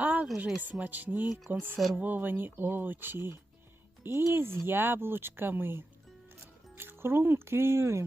Ах же смачні консервовані овочі. І з яблучками. Хрумкі.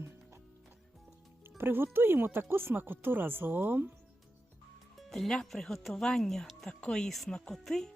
Приготуємо таку смакоту разом. Для приготування такої смакоти,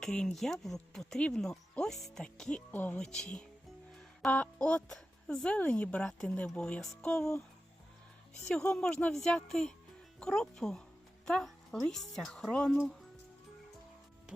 крім яблук, потрібно ось такі овочі. А от зелені брати не обов'язково. Всього можна взяти кропу та листя хрону.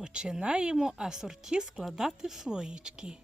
Починаємо асорті складати в слоїчки.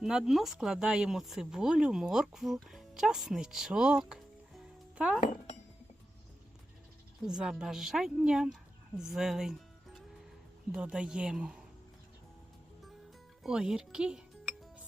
На дно складаємо цибулю, моркву, часничок та за бажанням зелень додаємо. Огірки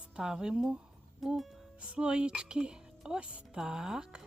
ставимо у слоїчки ось так.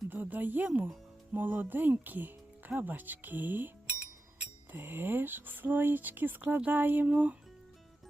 Додаємо молоденькі кабачки, теж у слоїчки складаємо.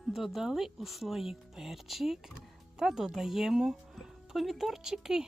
Додали у слоїк перчик та додаємо помідорчики.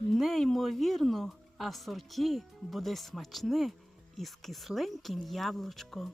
Неймовірно, асорті буде смачне із кисленьким яблучком.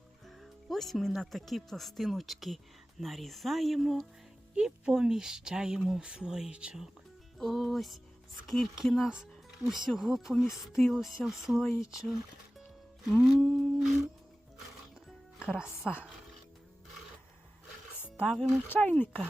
Ось ми на такі пластиночки нарізаємо і поміщаємо в слоїчок. Ось скільки нас усього помістилося в слоїчок. М-м-м, краса. Ставимо чайника.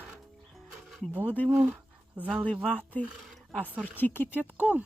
Будемо заливати асорті кип'ятком.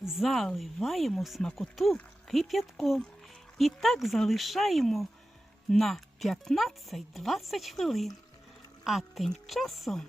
Заливаємо смакоту кип'ятком і так залишаємо на 15-20 хвилин. А тим часом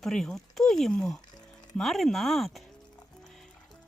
приготуємо маринад.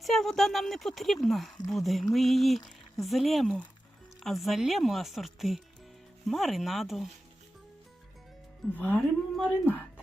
Ця вода нам не потрібна буде, ми її злємо, а залємо асорти маринадом. Варимо маринад.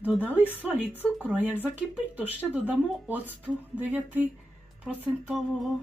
Додали солі цукру, а як закипить, то ще додамо оцту 9%.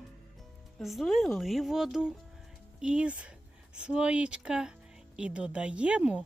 Злили воду із слоїчка і додаємо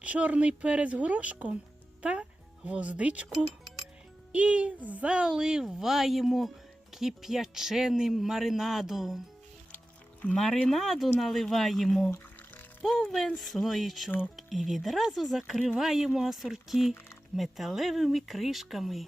чорний перець горошком та гвоздичку. І заливаємо кип'яченим маринадом. Маринаду наливаємо повен слоїчок і відразу закриваємо асорті металевими кришками,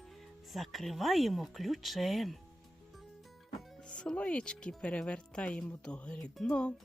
закриваємо ключем. Слоєчки перевертаємо догори дном,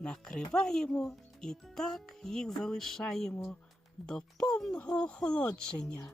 накриваємо і так їх залишаємо до повного охолодження.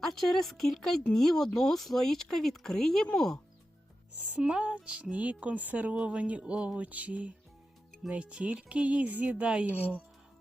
А через кілька днів одного слоїчка відкриємо. Смачні консервовані овочі. Не тільки їх з'їдаємо,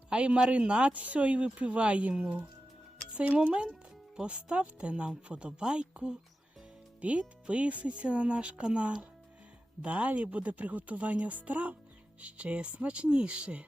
а й маринад сьой випиваємо. В цей момент поставте нам вподобайку, підписуйтесь на наш канал. Далі буде приготування страв ще смачніше.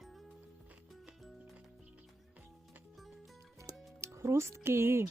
Хрустки,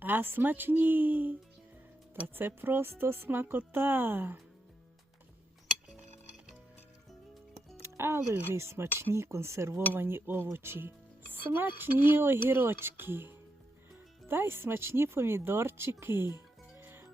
а смачні. Та це просто смакота. Але вже смачні консервовані овочі, смачні огірочки та й смачні помідорчики,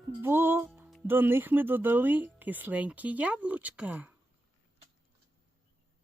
бо до них ми додали кисленькі яблучка.